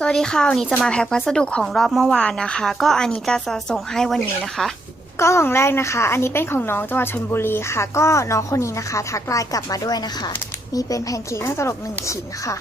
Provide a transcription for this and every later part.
สวัสดีค่ะวันนี้จะมาแพ็คพัสดุของรอบเมื่อวานนะคะ ก็อันนี้จะส่งให้วันนี้นะคะ ก็กล่องแรกนะคะ อันนี้เป็นของน้องจังหวัดชลบุรีค่ะ ก็น้องคนนี้นะคะ ทักไลน์กลับมาด้วยนะคะ มีเป็นแพนเค้กน่าตลกหนึ่งชิ้นค่ะ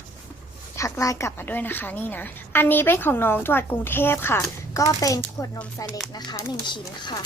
ทักไลน์กลับมาด้วยนะคะนี่นะ อันนี้เป็นของน้องจังหวัดกรุงเทพค่ะ ก็เป็นขวดนมไซเล็กนะคะหนึ่งชิ้นค่ะ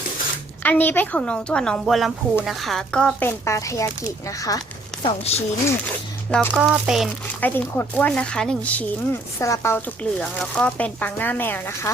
อันนี้เป็นของน้องจังหวัดหนองบัวลำพูนะคะ ก็เป็นปลาทยากินะคะสองชิ้น แล้วก็เป็นไอติมคนอ้วนนะคะ 1 ชิ้นซาลาเปาจุกเหลือง แล้วก็เป็นปังหน้าแมวนะคะ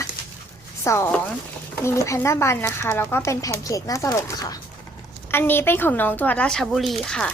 2 มินิแพนด้าบันนะคะ แล้วก็เป็นแพนเค้กหน้าตลกค่ะ อันนี้เป็นของน้องจังหวัดราชบุรีค่ะ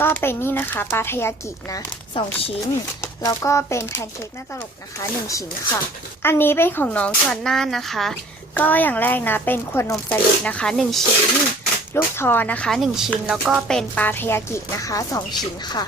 ก็เป็นนี่นะคะปลาทยากินะ 2 ชิ้น แล้วก็เป็นแพนเค้กหน้าตลกนะคะ 1 ชิ้นค่ะ อันนี้เป็นของน้องจังหวัดน่านนะคะ ก็อย่างแรกนะเป็นขวดนมไซเล็กนะคะ 1 ชิ้นลูกทอนะคะ 1 ชิ้นแล้วก็เป็นปลาทยากินะคะ 2 ชิ้นค่ะ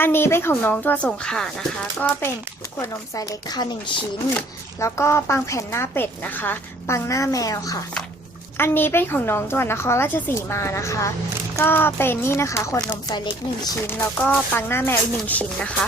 อันนี้เป็นของน้องตัวสงขานะคะ ก็เป็นขวดนมไซส์เล็กค่ะหนึ่งชิ้น แล้วก็ปังแผ่นหน้าเป็ดนะคะ ปังหน้าแมวค่ะ อันนี้เป็นของน้องตัวนครราชสีมานะคะ ก็เป็นนี่นะคะขวดนมไซส์เล็กหนึ่งชิ้น แล้วก็ปังหน้าแมวอีกหนึ่งชิ้นนะคะ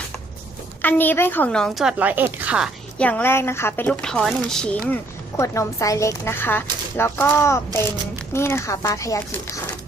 อันนี้เป็นของน้องจวดร้อยเอ็ดค่ะ อย่างแรกนะคะ เป็นลูกท้อหนึ่งชิ้น ขวดนมไซส์เล็กนะคะ แล้วก็เป็นนี่นะคะปลาทยากิค่ะ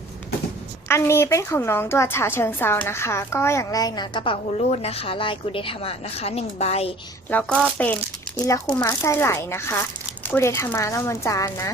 อันนี้เป็นของน้องตัวฉาเชิงเซานะคะ ก็อย่างแรกนะกระเป๋าฮูรูดนะคะ ลายกูเดทามะนะคะ1ใบ แล้วก็เป็นอิลาคุมะไส้ไหลนะคะ กูเดทามะนำวันจานนะ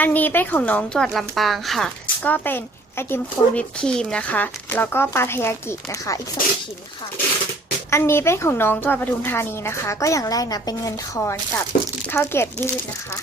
อันนี้เป็นของน้องจวดลำปางค่ะ ก็เป็นไอติมโคนวิปครีมนะคะ แล้วก็ปาทยากินะคะ อีกสองชิ้นค่ะ อันนี้เป็นของน้องจวดปทุมธานีนะคะ ก็อย่างแรกนะเป็นเงินทอนกับข้าวเกรียบยืดนะคะ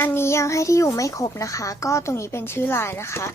อันนี้ยังให้ที่อยู่ไม่ครบนะคะ ก็ตรงนี้เป็นชื่อลายนะคะ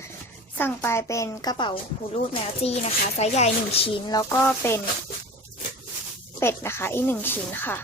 สั่งไปเป็นกระเป๋าหูรูดแมวจี้นะคะไซส์ใหญ่หนึ่งชิ้น แล้วก็เป็นเป็ดนะคะ อีกหนึ่งชิ้นค่ะ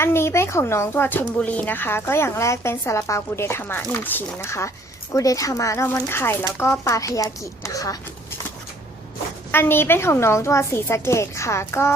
อันนี้เป็นของน้องตัวชนบุรีนะคะ ก็อย่างแรกเป็นซาลาเปากูเดทามะหนึ่งชิ้นนะคะกูเดทามะนอมันไข่แล้วก็ปลาทยากินะคะ อันนี้เป็นของน้องตัวสีสะเกตค่ะ ก็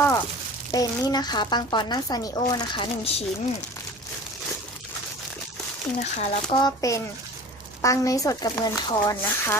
เป็นนี่นะคะ ปังปอนหน้าซานิโอนะคะหนึ่งชิ้น นะคะ แล้วก็เป็นปังในสดกับเงินทอนนะคะ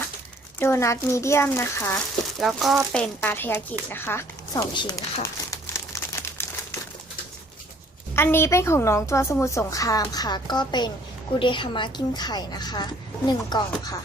โดนัทมีเดียมนะคะ แล้วก็เป็นปลาเทยากินะคะสองชิ้นค่ะ อันนี้เป็นของน้องตัวสมุทรสงครามค่ะ ก็เป็นกูเดทามากินไข่นะคะหนึ่งกล่องค่ะ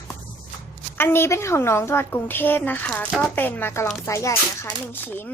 อันนี้เป็นของน้องจังหวัดกรุงเทพนะคะ ก็เป็นมากระลองไซส์ใหญ่นะคะหนึ่งชิ้น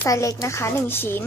ไซส์เล็กนะคะหนึ่งชิ้น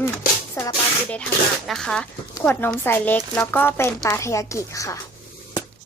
ซาลาเปากูเดทามะนะคะ ขวดนมไซส์เล็ก แล้วก็เป็นปลาทยากิค่ะ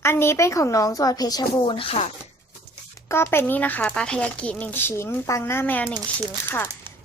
อันนี้เป็นของน้องจังหวัดเพชรบูรณ์ค่ะ ก็เป็นนี่นะคะปลาทยากิหนึ่งชิ้น ปังหน้าแมวหนึ่งชิ้นค่ะ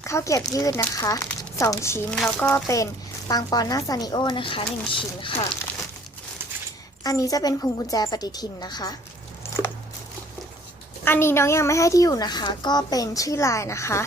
ข้าวเกรียบยืดนะคะสองชิ้น แล้วก็เป็นปังปอนหน้าซานิโอนะคะหนึ่งชิ้นค่ะ อันนี้จะเป็นพวงกุญแจปฏิทินนะคะ อันนี้น้องยังไม่ให้ที่อยู่นะคะ ก็เป็นชื่อลายนะคะ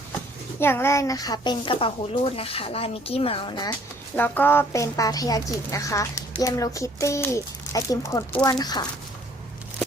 อย่างแรกนะคะ เป็นกระเป๋าหูรูดนะคะ ลายมิกกี้เมาส์นะ แล้วก็เป็นปลาทยากินะคะเยมโลคิตตี้ไอติมคนอ้วนค่ะ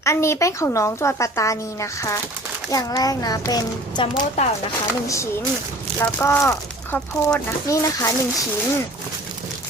อันนี้เป็นของน้องจังหวัดปัตานีนะคะ อย่างแรกนะเป็นจัมโบ้เต่านะคะหนึ่งชิ้น แล้วก็ข้าวโพดนะนี่นะคะหนึ่งชิ้น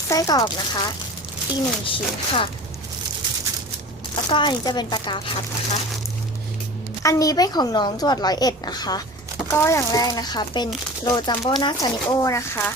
ไส้กรอกนะคะ อีกหนึ่งชิ้นค่ะ แล้วก็อันนี้จะเป็นปากกาพับนะคะ อันนี้เป็นของน้องจังหวัดร้อยเอ็ดนะคะ ก็อย่างแรกนะคะเป็นโลจัมโบ้นาซานิโอนะคะ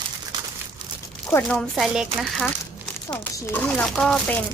ขวดนมไซส์เล็กนะคะสองชิ้นแล้วก็เป็น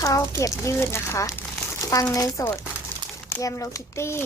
ข้าวเกียบยืดนะคะ ปังเนสดแยมโลคิตตี้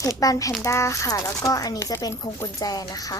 เห็ดบันแพนด้าค่ะ แล้วก็อันนี้จะเป็นพวงกุญแจนะคะ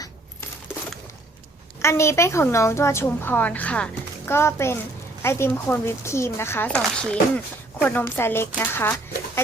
อันนี้เป็นของน้องตัวชุมพรค่ะ ก็เป็นไอติมโคนวิปครีมนะคะสองชิ้น ขวดนมไซส์เล็กนะคะ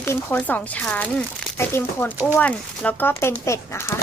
ติมโคนสองชั้น ไอติมโคนอ้วน แล้วก็เป็นเป็ดนะคะ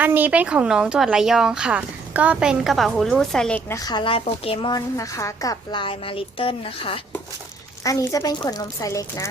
อันนี้เป็นของน้องจวัดระยองค่ะ ก็เป็นกระเป๋าหูรูไซเล็กนะคะ ลายโปเกมอนนะคะ กับลายมาริเติลนะคะ อันนี้จะเป็นขวดนมไซเล็กนะ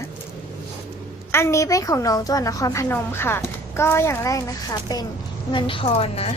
อันนี้เป็นของน้องจวัดนครพนมค่ะ ก็อย่างแรกนะคะเป็นเงินทอนนะ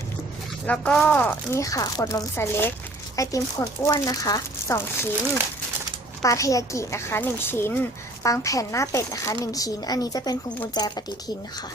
แล้วก็นี่ค่ะขวดนมไซเล็ก ไอติมโคนอ้วนนะคะสองชิ้น ลาเทยากินะคะหนึ่งชิ้นปังแผ่นหน้าเป็ดนะคะหนึ่งชิ้น อันนี้จะเป็นพวงกุญแจปฏิทินค่ะ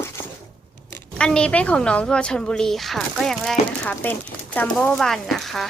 อันนี้เป็นของน้องตัวชนบุรีค่ะ ก็อย่างแรกนะคะ เป็นจัมโบ้บันนะคะ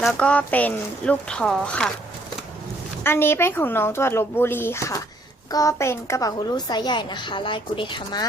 แล้วก็เป็นลูกทอค่ะ อันนี้เป็นของน้องจังหวัดลบบุรีค่ะ ก็เป็นกระเป๋าฮูรูไซส์ใหญ่นะคะ ลายกุเดทามะ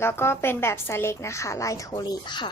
แล้วก็เป็นแบบไซส์เล็กนะคะ ลายโทริค่ะ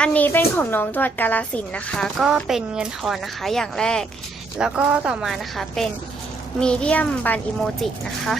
อันนี้เป็นของน้องจังหวัดกาลสินนะคะ ก็เป็นเงินทอนนะคะอย่างแรก แล้วก็ต่อมานะคะเป็นมีเดียมบันอิโมจินะคะ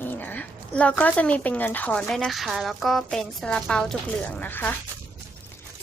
นี่นะแล้วก็จะมีเป็นเงินทอนด้วยนะคะ แล้วก็เป็นซาลาเปาจุกเหลืองนะคะ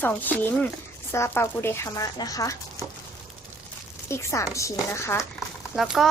สองชิ้นซาลาเปากุเดทามะนะคะ อีกสามชิ้นนะคะ แล้วก็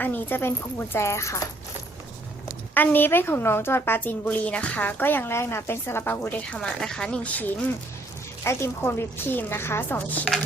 อันนี้จะเป็นพวงกุญแจค่ะ อันนี้เป็นของน้องจังหวัดปราจีนบุรีนะคะ ก็อย่างแรกนะเป็นซาลาเปากุเดทามะนะคะหนึ่งชิ้น ไอติมโคนวิปครีมนะคะสองชิ้น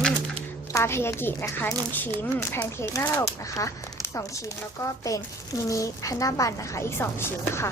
ปลาเทยากินะคะหนึ่งชิ้น แพนเค้กหน้าตลกนะคะสองชิ้น แล้วก็เป็นมินิแพนด้าบันนะคะ อีกสองชิ้นค่ะ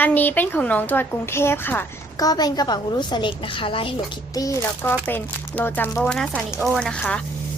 อันนี้เป็นของน้องจังหวัดกรุงเทพค่ะ ก็เป็นกระเป๋าฮูลูสเล็กนะคะ ลาย Hello Kitty แล้วก็เป็นโลจัมโบ้หน้าซานิโอนะคะ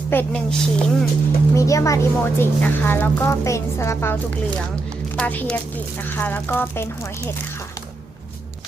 เป็ดหนึ่งชิ้น มีเดียมบันอิโมจินะคะ แล้วก็เป็นซาลาเปาจุกเหลือง ปลาเทยากินะคะ แล้วก็เป็นหัวเห็ดค่ะ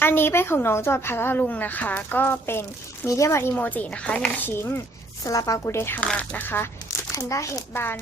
อันนี้เป็นของน้องจอดพัทลุงนะคะ ก็เป็นมีเดียมบันอิโมจินะคะหนึ่งชิ้นซาลาปากุเดทามะนะคะแพนด้าเฮดบัน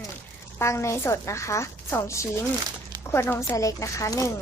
ปังเนยสดนะคะสองชิ้น ขวดนมไซเล็กนะคะหนึ่ง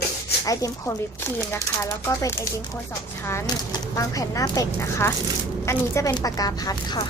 ไอติมโคนวิปครีมนะคะ แล้วก็เป็นไอติมโคนสองชั้นบางแผ่นหน้าเป็ดนะคะ อันนี้จะเป็นปากกาพัดค่ะ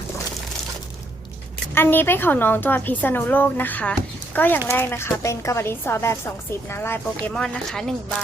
อันนี้เป็นของน้องจังหวัดพิษณุโลกนะคะ ก็อย่างแรกนะคะ เป็นกระบะดินสอแบบ20นะลายโปเกมอนนะคะ1ใบ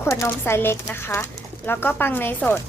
ขวดนมไซส์เล็กนะคะ แล้วก็ปังเนสด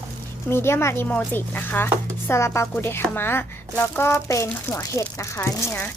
มีเดียมาอิโมจินะคะซาลาปากุเดทามะ แล้วก็เป็นหัวเห็ดนะคะนี่นะ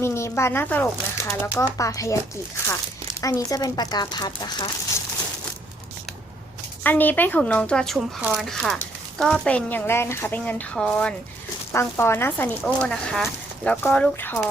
มินิบาน่าตลกนะคะ แล้วก็ปลาทายากิค่ะ อันนี้จะเป็นปากกาพัดนะคะ อันนี้เป็นของน้องตัวชุมพรค่ะ ก็เป็นอย่างแรกนะคะ เป็นเงินทอนปังปอหน้าซานิโอนะคะ แล้วก็ลูกท้อ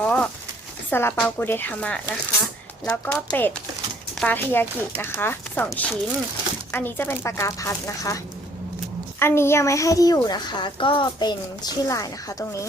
ซาลาเปากุเดทามะนะคะ แล้วก็เป็ด ปลาทยากินะคะสองชิ้น อันนี้จะเป็นปากาพัดนะคะ อันนี้ยังไม่ให้ที่อยู่นะคะ ก็เป็นชื่อลายนะคะ ตรงนี้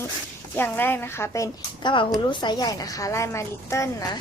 อย่างแรกนะคะเป็นกระเป๋าฮูลูไซส์ใหญ่นะคะ ลายมาลิตเติ้ลนะ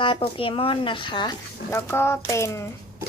ลายโปเกมอนนะคะ แล้วก็เป็น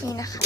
นี่นะคะ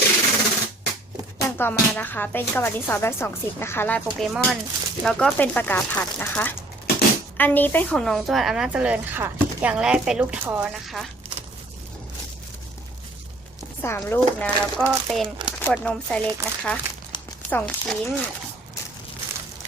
อย่างต่อมานะคะ เป็นกระดาษดินสอแบบสองสิบนะคะ ลายโปเกมอน แล้วก็เป็นปากกาผัดนะคะ อันนี้เป็นของน้องจังหวัดอำนาจเจริญค่ะ อย่างแรกเป็นลูกท้อนะคะ สามลูกนะ แล้วก็เป็นขวดนมไซส์เล็กนะคะสองชิ้น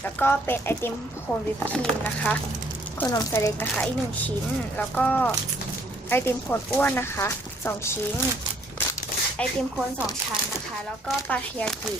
แล้วก็เป็นไอติมโคนวิปครีมนะคะขวดนมไซส์เล็กนะคะ อีกหนึ่งชิ้น แล้วก็ไอติมโคนอ้วนนะคะสองชิ้น ไอติมโคนสองชั้นนะคะ แล้วก็ปลาเทียกิ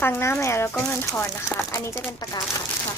ปังหน้าแมวแล้วก็เงินทอนนะคะ อันนี้จะเป็นปากกาผัดค่ะ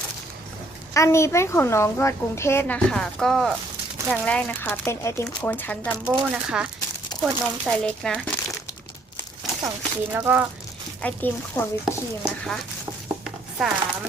อันนี้เป็นของน้องจังหวัดกรุงเทพนะคะ ก็อย่างแรกนะคะ เป็นไอติมโคนชั้นจัมโบ้นะคะ วดนมใส่เล็กนะสองชิ้นแล้วก็ไอติมโคนวิปครีมนะคะสาม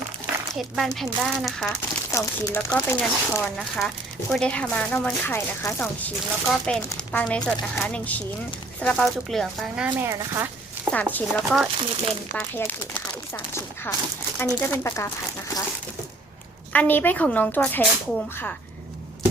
เฮดบันแพนด้านะคะสองชิ้นแล้วก็เป็นเงินทอนนะคะกูเดทามานมมันไข่นะคะสองชิ้นแล้วก็เป็นปังเนสดนะคะหนึ่งชิ้นซาลาเปาจุกเหลืองปังหน้าแมวนะคะสามชิ้นแล้วก็มีเป็นปลาทยากินะคะอีกสามชิ้นค่ะ อันนี้จะเป็นปากกาผัดนะคะ อันนี้เป็นของน้องตัวไทยภูมิค่ะ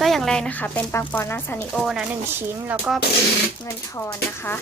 ก็อย่างแรกนะคะ เป็นปังปอนนาซานิโอนะหนึ่งชิ้น แล้วก็เป็นเงินทอนนะคะ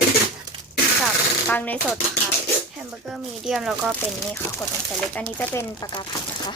กับปังเนยสดค่ะแฮมเบอร์เกอร์มีเดียมแล้วก็เป็นนี่ค่ะขวดนมใส่เล็ก อันนี้จะเป็นปากกาผัดนะคะ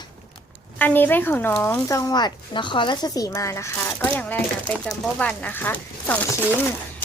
อันนี้เป็นของน้องจังหวัดนครราชสีมานะคะ ก็อย่างแรกนะเป็นจัมโบ้บันนะคะสองชิ้น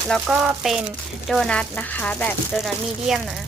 แล้วก็เป็นโดนัทนะคะ แบบโดนัทมีเดียมนะ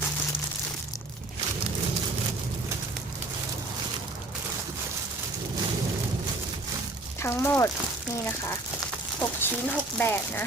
ทั้งหมด นี่นะคะ6ชิ้น 6 แบบนะ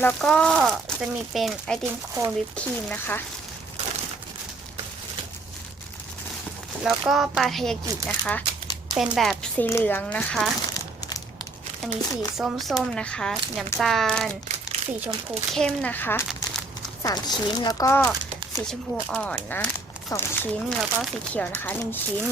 แล้วก็จะมีเป็นไอติมโคนวิปครีมนะคะ แล้วก็ปลาทยากินะคะ เป็นแบบสีเหลืองนะคะ อันนี้สีส้มๆนะคะ สีน้ำตาล สีชมพูเข้มนะคะ 3 ชิ้น แล้วก็สีชมพูอ่อนนะ 2 ชิ้น แล้วก็สีเขียวนะคะ 1 ชิ้น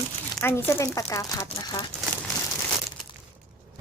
อันนี้จะเป็นปากกาพัดนะคะ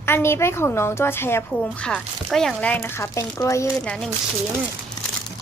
อันนี้เป็นของน้องตัวชัยภูมิค่ะ ก็อย่างแรกนะคะ เป็นกล้วยยืดนะหนึ่งชิ้น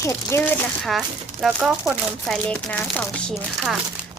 เห็ดยืดนะคะ แล้วก็ขวดนมไซส์เล็กนะสองชิ้นค่ะ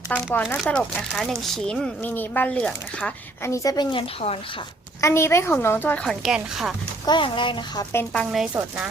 ปังปอนหน้าตลกนะคะหนึ่งชิ้น มินิบ้านเหลืองนะคะ อันนี้จะเป็นเงินทอนค่ะ อันนี้เป็นของน้องตัวขอนแก่นค่ะ ก็อย่างแรกนะคะ เป็นปังเนยสดนะ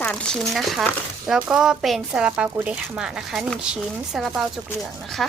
สามชิ้นนะคะ แล้วก็เป็นซาลาเปากูเดทามะนะคะหนึ่งชิ้นซาลาเปาจุกเหลืองนะคะ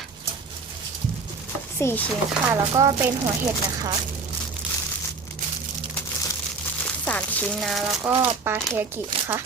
สี่ชิ้นค่ะ แล้วก็เป็นหัวเห็ดนะคะสามชิ้นนะ แล้วก็ปลาเทยากินะคะ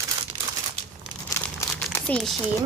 4 ชิ้น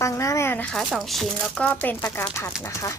ปังหน้าแมวนะคะ 2 ชิ้น แล้วก็เป็นปากกาผัดนะคะ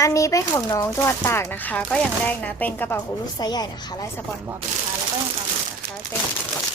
อันนี้เป็นของน้องจังหวัดตากนะคะ ก็อย่างแรกนะ เป็นกระเป๋าหูลูกไซส์ใหญ่นะคะลายสปอนบอบนะคะ แล้วก็อย่างต่อมานะคะ เป็น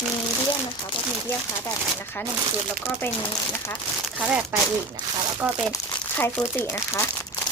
มีเดียมนะคะพวกมีเดียมคะแบบไหนนะคะหนึ่งชุดแล้วก็เป็นนี้นะคะคะแบบไปอีกนะคะ แล้วก็เป็น ไคฟูจินะคะ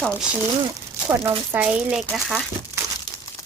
สองชิ้น ขวดนมไซส์เล็กนะคะ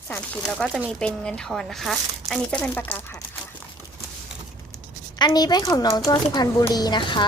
สามชิ้นแล้วก็จะมีเป็นเงินทอนนะคะ อันนี้จะเป็นปากกาผัดค่ะ อันนี้เป็นของน้องจังหวัดสุพรรณบุรีนะคะ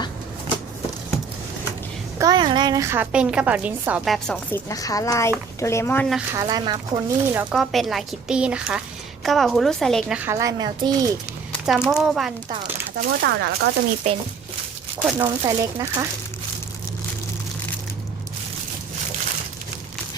ก็อย่างแรกนะคะ เป็นกระเป๋าดินสอแบบ2ซิปนะคะ ลายโดเรมอนนะคะ ลายมาโพนี่ แล้วก็เป็นลายคิตตี้นะคะ กระเป๋าฮูลูไซเล็กนะคะ ลายแมวจี้จัมโบ้บันเต่านะคะจัมโบ้เต่านะแล้วก็จะมีเป็นขวดนมไซส์เล็กนะคะ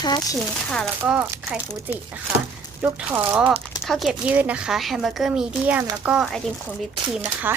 5 ชิ้นค่ะ แล้วก็ไข่ฟูจินะคะ ลูกท้อข้าวเกรียบยืดนะคะ แฮมเบอร์เกอร์มีเดียม แล้วก็ไอติมโคนวิปครีมนะคะ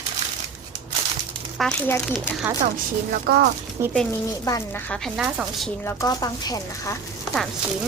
ปาทยากินะคะ 2 ชิ้น แล้วก็มีเป็นมินิบันนะคะแพนด้า2 ชิ้น แล้วก็ปังแผ่นนะคะ 3 ชิ้น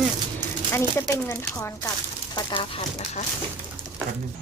อันนี้จะเป็นเงินทอนกับปากกาพัดนะคะ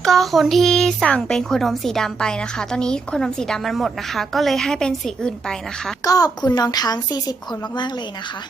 ก็คนที่สั่งเป็นโคนมสีดำไปนะคะ ตอนนี้โคนมสีดำมันหมดนะคะ ก็เลยให้เป็นสีอื่นไปนะคะ ก็ขอบคุณน้องทั้ง 40 คนมากๆเลยนะคะ